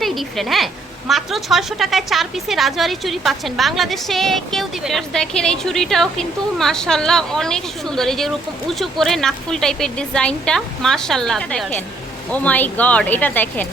কালারটাই ডিফারেন্ট হ্যাঁ? মাত্র ছয়শো টাকায় চার পিসে রাজওয়ারি চুড়ি পাচ্ছেন। বাংলাদেশে কেউ দিবে দেখেন এই চুড়িটাও কিন্তু মার্শাল্লাহ অনেক সুন্দর। এই যে এরকম উঁচু করে নাকফুল টাইপের ডিজাইনটা মার্শাল্লাহ দেখেন। ও মাই গড এটা দেখেন।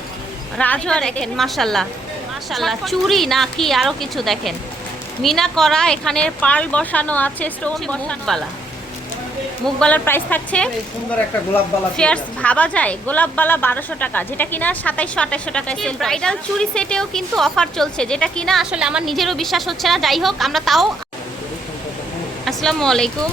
রাজওয়া দেখেন মাশাল্লাহ মাশাল্লাহ চুড়ি নাকি আরও কিছু দেখেন। মিনা করা এখানে পার্ল বসানো আছে স্টোন বসানোবালা মুখবালার প্রাইস থাকছে। সুন্দর একটা গোলাপ বালা ফেয়ার্স ভাবা যায় গোলাপবালা বারোশো টাকা। যেটা কিনা সাতাইশশো আঠাইশশো টাকায় সেল ব্রাইডাল চুরি সেটেও কিন্তু অফার চলছে। যেটা কিনা আসলে আমার নিজেরও বিশ্বাস হচ্ছে না। যাই হোক আমরা তাও আসসালামু আলাইকুম।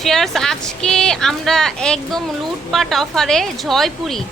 ফেয়ার্স আজকে আমরা একদম লুটপাট অফারে জয়পুরি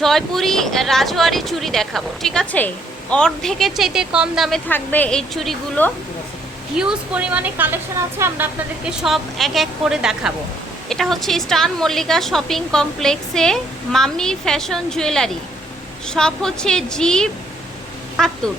জয়পুরি রাজওয়ারি চুরি দেখাবো। ঠিক আছে? অর্ধেকের চাইতে কম দামে থাকবে এই চুড়িগুলো। হিউজ পরিমাণে কালেকশন আছে, আমরা আপনাদেরকে সব এক এক করে দেখাবো। এটা হচ্ছে স্টান মল্লিকা শপিং কমপ্লেক্সে মামি ফ্যাশন জুয়েলারি। শপ হচ্ছে জি বাহাত্তর।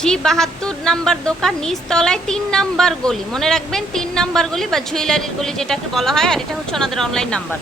জি বাহাত্তর নাম্বার দোকান, নিচতলায় তিন নাম্বার গলি। মনে রাখবেন, তিন নাম্বার গলি বা জুয়েলারির গলি যেটাকে বলা হয়, আর এটা হচ্ছে ওনাদের অনলাইন নাম্বার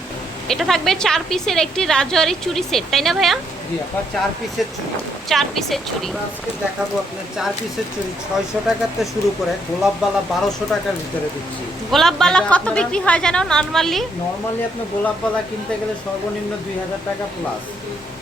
এটা থাকবে চার পিসের একটি রাজওয়ারি চুরি সেট তাই না ভাইয়া? জি আপা চার পিসের চুড়ি। চার পিসের চুড়ি। আমরা আজকে দেখাবো আপনার চার পিসের চুড়ি ছয়শো টাকাতে শুরু করে গোলাপ বালা বারোশো টাকার ভিতরে দিচ্ছি। গোলাপবালা কত বিক্রি হয় জানো নর্মালি নর্মালি আপনি গোলাপ কিনতে গেলে সর্বনিম্ন দুই হাজার টাকা প্লাস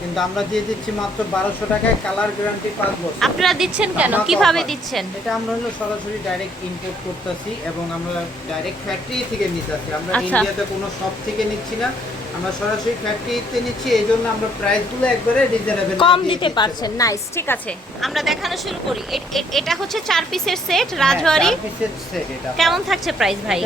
কিন্তু আমরা দিয়ে দিচ্ছি মাত্র বারোশো টাকায় কালার গ্যারান্টি পাঁচ বছর। আপনারা দিচ্ছেন কেন? কীভাবে দিচ্ছেন? এটা আমরা হলো সরাসরি ডাইরেক্ট ইম্পোর্ট করতেছি এবং আমরা ডাইরেক্ট ফ্যাক্টরি থেকে নিতেছি। আমরা আচ্ছা। ইন্ডিয়াতে কোনো শপ থেকে নিচ্ছি না। আমরা সরাসরি ফ্যাক্টরিতে নিচ্ছি এই জন্য আমরা প্রাইসগুলো একবারে রিজনেবল কম দিতে পারছেন। নাইস ঠিক আছে। আমরা দেখানো শুরু করি। এ- এ- এটা হচ্ছে চার পিসের সেট রাজওয়ারি। পিসের সেট এটা। কেমন থাকছে প্রাইস ভাই?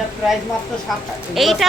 প্রাইস মাত্র 7 এইটা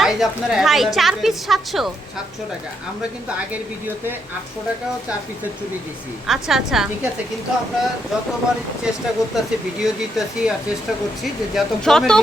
ভাই চার পিস সাতশো। 700 টাকা। আমরা কিন্তু আগের ভিডিওতে 800 টাকাও চার পিসের চুড়ি দিছি। আচ্ছা আচ্ছা। ঠিক আছে কিন্তু আমরা যতবার চেষ্টা করতেছি ভিডিও দিতেছি আর চেষ্টা করছি যে যত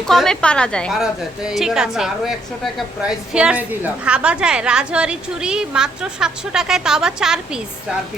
কমে পারা যায়। পারা যায়। ঠিক আছে। আরও 100 টাকা প্রাইস কমিয়ে দিলাম। ভাবা যায় রাজওয়ারি চুড়ি মাত্র সাতশো টাকায় তাও আবার চার পিস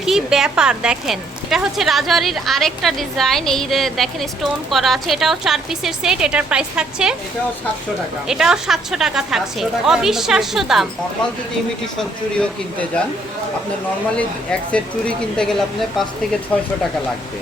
কি ব্যাপার দেখেন। এটা হচ্ছে রাজওয়ারির আরেকটা ডিজাইন এই দেখেন স্টোন করা আছে। এটাও চার পিসের সেট এটার প্রাইস থাকছে এটাও 700 টাকা। এটাও সাতশো টাকা থাকছে। 700 টাকায় আমরা অবিশ্বাস্য দাম। দিচ্ছি। নর্মাল যদি ইমিটেশন চুড়িও কিনতে যান আপনি নর্মালি এক সেট চুড়ি কিনতে গেলে আপনার 5 থেকে 600 টাকা লাগবে।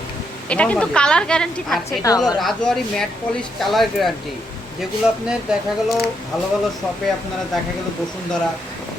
এটা কিন্তু কালার গ্যারান্টি থাকছে এটা হলো Rajwari mat polish colour guarantee যেগুলো আপনার দেখা গেল ভালো ভালো শপে আপনারা দেখা গেল বসুন্ধরা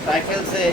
রাইফেলসে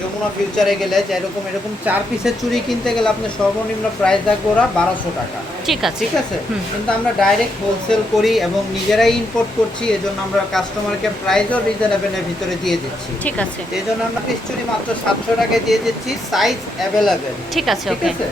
যমুনা ফিউচারে গেলে যে এরকম এরকম চার পিসের চুড়ি কিনতে গেলে আপনার সর্বনিম্ন প্রাইস থাকবে ওরা বারোশো টাকা। ঠিক আছে। ঠিক আছে? কিন্তু আমরা ডাইরেক্ট হোলসেল করি এবং নিজেরাই ইম্পোর্ট করছি এজন্য আমরা কাস্টমারকে প্রাইসও রিজনেবলের ভিতরে দিয়ে দিচ্ছি। ঠিক আছে। এই জন্য আমরা পিস চুরি মাত্র সাতশো টাকায় দিয়ে দিচ্ছি সাইজ অ্যাভেলেবেল ঠিক আছে ঠিক ওকে আছে?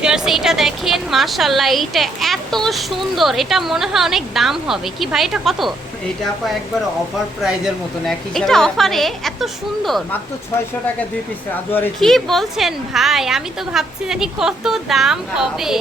ফিয়ার্স এইটা দেখেন মাশাল্লাহ এইটা এত সুন্দর এটা মনে হয় অনেক দাম হবে। কি ভাই এটা কত? এইটা আপা একবার অফার প্রাইজের মতন এক হিসাবে এটা আপনার- অফারে এত সুন্দর মাত্র ছয়শো টাকা দুই পিস রাজুয়ারি কি বলছেন ভাই আমি তো ভাবছি জানি কত দাম হবে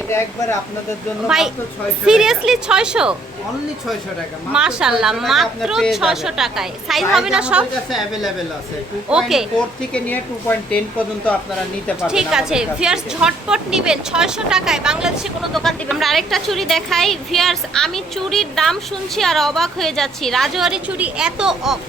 এটা একবার আপনাদের জন্য ভাই মাত্র 600 সিরিয়াসলি ছয়শো অনলি 600 টাকা মাশাল্লাহ মাত্র ছয়শো টাকায় সাইজ হবে না সব কাছে अवेलेबल আছে Okay. 2.4 থেকে নিয়ে 2.10 পর্যন্ত আপনারা নিতে পারবেন ঠিক আছে আমাদের কাছ ভিয়ার্স থেকে। ঝটপট নিবেন ছয়শো টাকায় বাংলাদেশে কোনো দোকান দিবেন আমরা আরেকটা চুড়ি দেখাই ভিয়ার্স আমি চুড়ির দাম শুনছি আর অবাক হয়ে যাচ্ছি। রাজওয়ারি চুড়ি এত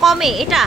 কমে এটা?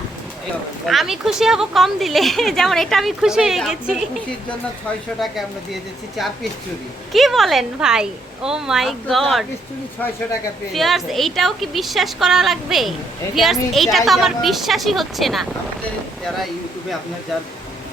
আমি খুশি হব কম দিলে যেমন এটা আমি খুশি হয়ে গেছি। খুশির জন্য 600 টাকা আমরা দিয়ে দিচ্ছি চার পিস চুড়ি কি বলেন ভাই? ও মাই গড পিস চুড়ি 600 টাকা পেয়ে যাচ্ছেন। এইটাও কি বিশ্বাস করা লাগবে? এটা এইটা তো আমার আমার- বিশ্বাসই হচ্ছে না। আমাদের যারা ইউটিউবে আপনার যার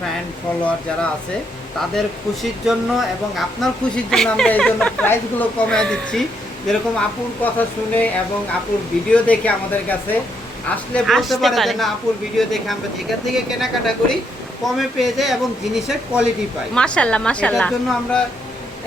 ফ্যান ফলোয়ার যারা আছে তাদের খুশির জন্য এবং আপনার খুশির জন্য আমরা এই জন্য প্রাইসগুলো কমিয়ে দিচ্ছি। যেরকম আপুর কথা শুনে এবং আপুর ভিডিও দেখে আমাদের কাছে আসলে বলতে পারে। যে না আপুর ভিডিও দেখে আমরা যেখান থেকে কেনাকাটা করি কমে পেয়ে যাই এবং জিনিসের কোয়ালিটি পাই। মাশাল্লাহ মাশাল্লাহ এটার জন্য আমরা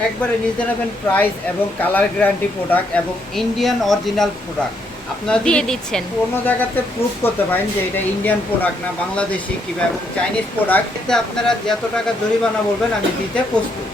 একবারে রিজনেবল প্রাইস এবং কালার গ্যারান্টি প্রোডাক্ট এবং ইন্ডিয়ান অরিজিনাল প্রোডাক্ট আপনারা দিয়ে দিচ্ছেন। কোনো জায়গাতে প্রুভ করতে পারেন যে এটা ইন্ডিয়ান প্রোডাক্ট না বাংলাদেশি কিংবা এবং চাইনিজ প্রোডাক্ট এতে আপনারা যত টাকা জরিমানা বলবেন আমি দিতে প্রস্তুত।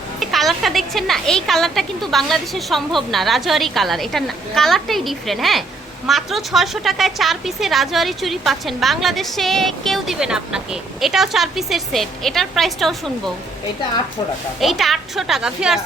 কালারটা দেখছেন না এই কালারটা কিন্তু বাংলাদেশে সম্ভব না রাজওয়ারি কালার। এটা কালারটাই ডিফারেন্ট হ্যাঁ? মাত্র ছয়শো টাকায় চার পিসে রাজওয়ারি চুরি পাচ্ছেন। বাংলাদেশে কেউ দিবেন আপনাকে। এটাও চার পিসের সেট এটার প্রাইসটাও শুনব। এটা আটশো টাকা। এইটা আটশো টাকা ফিয়ার্স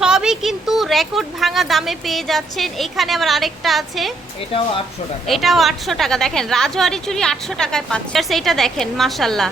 সবই কিন্তু রেকর্ড ভাঙা দামে পেয়ে যাচ্ছেন। এখানে আবার আরেকটা আছে। এটাও আটশো টাকা। এটাও আটশো টাকা। দেখেন রাজওয়ারি চুড়ি আটশো টাকায় পাচ্ছেন এইটা দেখেন মাসাল্লাহ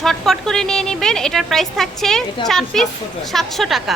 ঝটপট করে নিয়ে নেবেন। এটার প্রাইস থাকছে চার পিস সাতশো টাকা।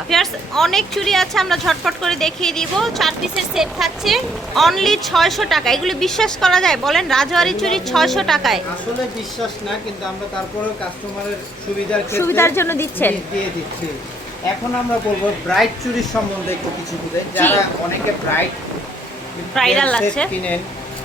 অনেক চুড়ি আছে আমরা ঝটপট করে দেখিয়ে দিব। চার পিসের সেট থাকছে অনলি ছয়শো টাকা। এগুলো বিশ্বাস করা যায়? বলেন রাজওয়ারি চুড়ি ছয়শো টাকায়। আসলে বিশ্বাস না কিন্তু আমরা তারপরেও কাস্টমারের সুবিধার সুবিধার জন্য দিচ্ছেন। দিয়ে- দিয়ে দিচ্ছি। এখন আমরা বলব ব্রাইট চুরির সম্বন্ধে একটু কিছু বুঝে যারা অনেকে ব্রাইট Bridal আছে। কিনেন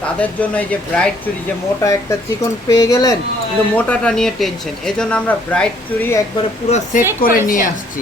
তাদের জন্য এই যে ব্রাইট চুরি যে মোটা একটা চিকন পেয়ে গেলেন কিন্তু মোটাটা নিয়ে টেনশন। এজন্য আমরা ব্রাইট চুরি একবারে পুরো সেট করে নিয়ে আসছি।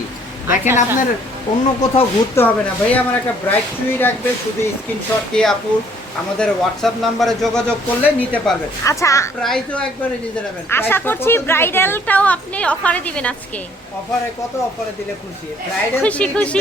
দেখেন আচ্ছা। আপনার অন্য কোথাও ঘুরতে হবে না। ভাই আমার একটা ব্রাইট চুরি রাখবে শুধু স্ক্রিনশট দিয়ে আপু। আমাদের হোয়াটসঅ্যাপ নাম্বারে যোগাযোগ করলে নিতে পারবেন। আচ্ছা প্রাইসও একবারে রিজনেবল আশা করছি ব্রাইডালটাও আপনি অফারে দিবেন আজকে। অফারে কত অফারে দিলে খুশি? ব্রাইডাল খুশি, খুশি।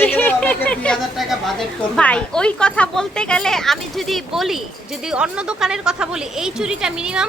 2000 টাকা বাজেট করবে ভাই ওই কথা বলতে গেলে আমি যদি বলি যদি অন্য দোকানের কথা বলি এই চুড়িটা মিনিমাম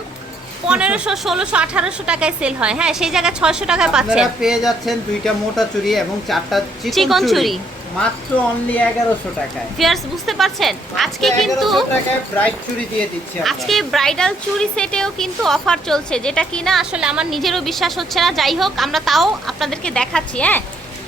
পনেরোশো ষোলোশো আঠারোশো টাকায় সেল হয়। হ্যাঁ সেই জায়গায় ছয়শো টাকায় পাচ্ছেন। পেয়ে যাচ্ছেন দুইটা মোটা চুরি এবং চারটা চিকন। চুড়ি। মাত্র অনলি এগারোশো টাকায়। ভিউয়ার্স বুঝতে পারছেন? আজকে কিন্তু 1100 টাকায় ব্রাইট চুড়ি দিয়ে দিচ্ছি আজকে ব্রাইডাল চুড়ি সেটেও কিন্তু অফার চলছে যেটা কিনা আসলে আমার নিজেরও বিশ্বাস হচ্ছে না। যাই হোক আমরা তাও আপনাদেরকে দেখাচ্ছি হ্যাঁ?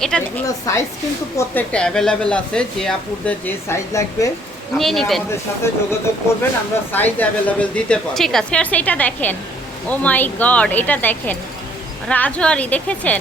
এটা সাইজ কিন্তু প্রত্যেকটা অ্যাভেলেবেল আছে যে আপুদের যে সাইজ লাগবে নিয়ে নিবেন। আমাদের সাথে যোগাযোগ করবেন আমরা সাইজ অ্যাভেলেবেল দিতে পারব। ঠিক আছে ফেয়ার্স এটা দেখেন। ও মাই গড এটা দেখেন। রাজওয়ারি দেখেছেন?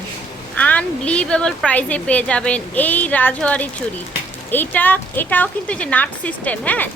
আনবিলিভেবল প্রাইসে পেয়ে যাবেন এই রাজওয়ারি চুড়ি। এইটা এটাও কিন্তু যে নাট সিস্টেম হ্যাঁ?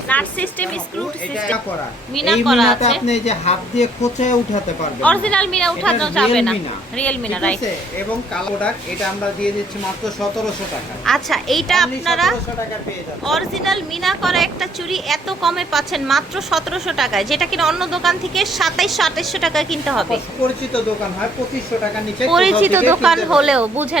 নাট সিস্টেম স্ক্রু সিস্টেম করা। মিনা করা আছে। আপনি যে হাত দিয়ে খোঁচায় উঠাতে পারবেন। অরিজিনাল মিনা উঠানো যাবে না। রিয়েল মিনা রাইট? এবং কালো ডাক এটা আমরা দিয়ে দিচ্ছি মাত্র সতেরোশো টাকা। আচ্ছা এইটা আপনারা 1700 টাকা পেয়ে যাচ্ছেন। অরিজিনাল মিনা করা একটা চুড়ি এত কমে পাচ্ছেন মাত্র সতেরোশো টাকায় যেটা কিনা অন্য দোকান থেকে সাতাইশশো আঠাইশশো টাকায় কিনতে হবে। পরিচিত দোকান হয় পঁচিশশো টাকা নিচে পরিচিত দোকান হলেও বুঝে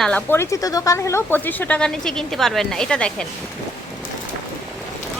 নালা পরিচিত দোকান হলেও পঁচিশশো টাকার নিচে কিনতে পারবেন না এটা দেখেন।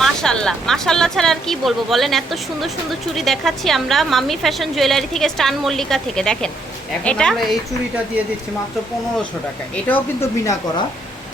মাশাল্লাহ মাশাল্লাহ ছাড়া আর কি বলব? বলেন এত সুন্দর সুন্দর চুড়ি দেখাচ্ছি আমরা মাম্মি ফ্যাশন জুয়েলারি থেকে স্টান মল্লিকা থেকে দেখেন। এটা এই চুড়িটা দিয়ে দিচ্ছি মাত্র পনেরোশো টাকা এটাও কিন্তু মিনা করা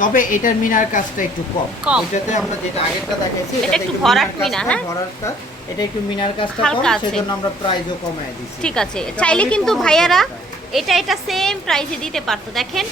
তবে এটার মিনার কাজটা একটু কম। এটাতে আমরা যেটা আগেরটা দেখাইছি এটা একটু ভরাট মিনা, হ্যাঁ? ভরাটটা এটা একটু মিনার কাজটা কম সেজন্য আমরা প্রাইসও কমায় দিছি ঠিক আছে। চাইলে কিন্তু ভাইয়ারা এটা এটা সেম প্রাইসে দিতে পারতো দেখেন।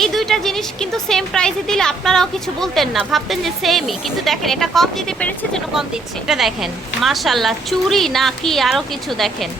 এই দুইটা জিনিস কিন্তু সেম প্রাইসে দিলে আপনারাও কিছু বলতেন না। ভাবতেন যে সেমই কিন্তু দেখেন এটা কম দিতে পেরেছে যেন কম দিচ্ছে। এটা দেখেন মাশাল্লাহ চুরি না কি আরও কিছু দেখেন।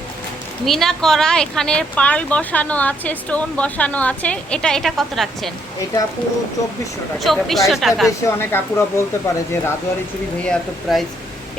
মিনা করা এখানে পার্ল বসানো আছে স্টোন বসানো আছে। এটা এটা কত রাখছেন? এটা পুরো চব্বিশশো টাকা। 2400 এটা price টা টাকা। অনেক আপুরা বলতে পারে যে রাজওয়ারি চুরি ভাইয়া এত প্রাইস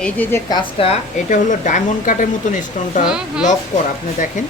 এই যে যে কাজটা এটা হলো ডায়মন্ড কাটের মতন স্টোনটা। লক করা আপনি দেখেন।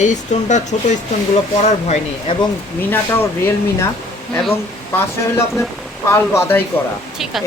এই স্টোনটা ছোট স্টোনগুলো পরার ভয় নেই এবং মিনাটাও রিয়েল মিনা এবং পাশে হলো আপনার পাল বাধাই করা।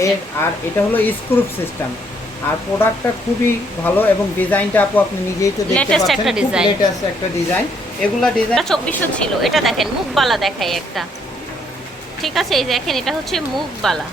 এর আর এটা হলো স্ক্রুপ সিস্টেম আর প্রোডাক্টটা খুবই ভালো এবং ডিজাইনটা আপু আপনি নিজেই তো দেখতে পাচ্ছেন একটা খুব লেটেস্ট একটা ডিজাইন এগুলা ডিজাইন এটা চব্বিশশো ছিল এটা দেখেন মুখবালা দেখাই একটা। ঠিক আছে এই দেখেন এটা হচ্ছে মুখবালা।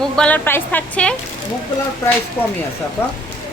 মুখবালার প্রাইস থাকছে? মুগবালার প্রাইস কমই আছে আপা।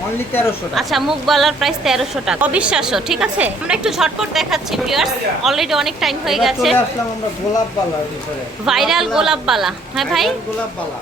অনলি তেরোশো টাকা। আচ্ছা মুগবালার প্রাইস তেরোশো টাকা। অবিশ্বাস্য ঠিক আছে? আমরা একটু ঝটপট দেখাচ্ছি ভিউয়ার্স অলরেডি অনেক টাইম হয়ে গেছে। চলে আসলাম আমরা গোলাপ বালার ভিতরে। ভাইরাল গোলাপ বালা হ্যাঁ ভাই? ভাইরাল গোলাপ বালা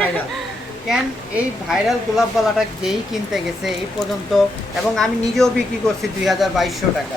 ভাইরাল কেন এই ভাইরাল গোলাপ বালাটা যেই কিনতে গেছে এই পর্যন্ত এবং আমি নিজেও বিক্রি করছি দুই হাজার বাইশশো টাকা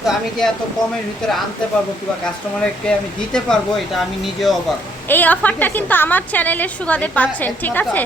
কিন্তু আমি কি এত কমের ভিতরে আনতে পারব কিংবা কাস্টমারকে আমি দিতে পারব এটা আমি নিজেও অবাক। এই অফারটা কিন্তু আমার চ্যানেলের সুবাদে পাচ্ছেন ঠিক আছে?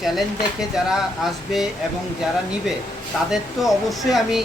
চ্যালেঞ্জ দেখে যারা আসবে এবং যারা নিবে তাদের তো অবশ্যই আমি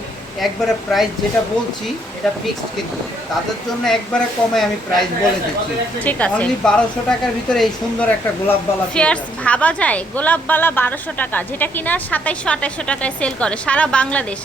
একবারে প্রাইস যেটা বলছি এটা ফিক্সড কিন্তু। তাদের জন্য একবারে কমে আমি প্রাইস বলে দিচ্ছি। ঠিক আছে। অনলি বারোশো টাকার ভিতরে এই সুন্দর একটা গোলাপ বালা ফেয়ার্স ভাবা যায় গোলাপ বালা বারোশো টাকা যেটা কিনা সাতাইশশো আঠাইশশো টাকায় সেল করে সারা বাংলাদেশ।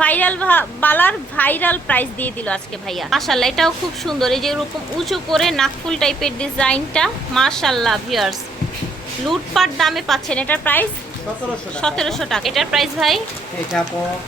ভাইরাল বালার ভাইরাল প্রাইস দিয়ে দিল আজকে ভাইয়া। মাশাল্লাহ এটাও খুব সুন্দর। এই যে এরকম উঁচু করে নাকফুল টাইপের ডিজাইনটা মাশাল্লাহ ভিউয়ার্স লুটপাট দামে পাচ্ছেন এটার প্রাইস সতেরোশো টাকা। এটার প্রাইস ভাই? এটা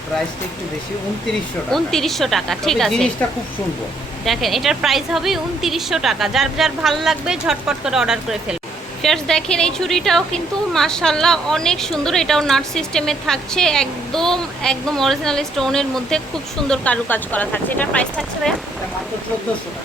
প্রাইসটা একটু বেশি উনত্রিশশো টাকা। উনত্রিশশো টাকা ঠিক আছে। জিনিসটা খুব সুন্দর। দেখেন এটার প্রাইস হবে উনত্রিশশো টাকা। যার যার ভালো লাগবে ঝটপট করে অর্ডার করে ফেলবে। ফ্রেন্ডস দেখেন এই চুড়িটাও কিন্তু মাশাল্লাহ অনেক সুন্দর। এটাও নাট সিস্টেমে থাকছে একদম একদম অরিজিনাল স্টোনের মধ্যে খুব সুন্দর কারুকাজ করা থাকছে। এটার প্রাইস থাকছে ভাইয়া?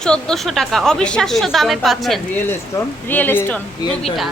চোদ্দশো টাকা। অবিশ্বাস্য দামে পাচ্ছেন। রিয়েল স্টোন রিয়েল স্টোন রুবিটা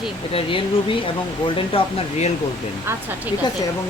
জি। এটা রিয়েল রুবি এবং গোল্ডেনটা আপনার রিয়েল গোল্ডেন আচ্ছা ঠিক আছে? এবং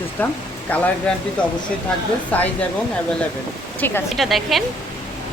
সিস্টেম কালার গ্যারান্টি তো অবশ্যই থাকবে সাইজ এবং অ্যাভেলেবেল ঠিক আছে। এটা দেখেন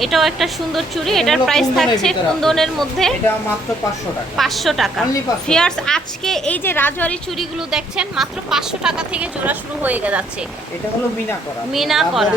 এটাও একটা সুন্দর চুড়ি এটার প্রাইস থাকছে কুন্দনের মধ্যে এটা মাত্র পাঁচশো টাকা। পাঁচশো টাকা। Only 500 ফিয়ার্স আজকে এই যে রাজবাড়ি চুড়িগুলো দেখছেন মাত্র পাঁচশো টাকা থেকে জোড়া শুরু হয়ে যাচ্ছে। এটা হলো মিনা করা। মিনা করা।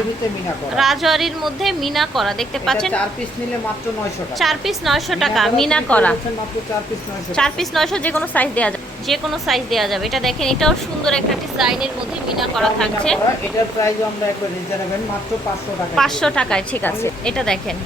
রাজবাড়ির মধ্যে মিনা করা দেখতে পাচ্ছেন? চার পিস নিলে মাত্র 900 টাকা। চার পিস নয়শো টাকা মিনা করা মাত্র চার পিস 900 চার পিস নয়শো যে কোনো সাইজ দেওয়া যাবে যে কোনো সাইজ দেওয়া যাবে। এটা দেখেন এটাও সুন্দর একটা ডিজাইনের মধ্যে মিনা করা থাকছে। এটার প্রাইস আমরা একবার রিজার্ভেন মাত্র 500 টাকা পাঁচশো টাকায় ঠিক আছে। এটা দেখেন।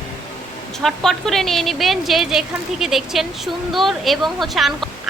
ঝটপট করে নিয়ে নেবেন যে যেখান থেকে দেখছেন সুন্দর এবং হচ্ছে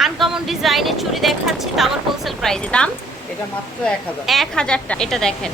আনকমন ডিজাইনের চুড়ি দেখাচ্ছি তারপর হোলসেল প্রাইসে দাম? এটা মাত্র 1000 এক হাজার টাকা এটা দেখেন।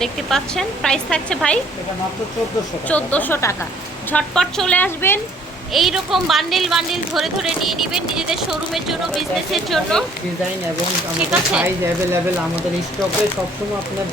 দেখতে পাচ্ছেন? প্রাইস থাকছে ভাই এটা মাত্র 1400 টাকা। চোদ্দোশো টাকা। ঝটপট চলে আসবেন। এই রকম বান্ডিল বান্ডিল ধরে ধরে নিয়ে নেবেন নিজেদের শোরুমের জন্য বিজনেসের জন্য ডিজাইন এবং ঠিক আমাদের আছে। সাইজ अवेलेबल আমাদের স্টকে সবসময় আপনার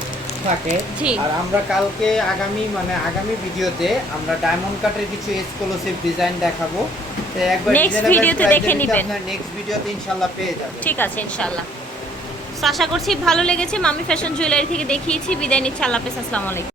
থাকে জি। আর আমরা কালকে আগামী মানে আগামী ভিডিওতে আমরা ডায়মন্ড কাটের কিছু এক্সক্লুসিভ ডিজাইন দেখাবো তো একবার Next reasonable ভিডিওতে price এ দেখে নিতে নিবেন। আপনার নেক্সট ভিডিওতে ইনশাআল্লাহ পেয়ে যাবেন ঠিক আছে ইনশাল্লাহ তো আশা করছি ভালো লেগেছে মামি ফ্যাশন জুয়েলারি থেকে দেখিয়েছি বিদায় নিচ্ছি আল্লাহ হাফেজ আসসালামু আলাইকুম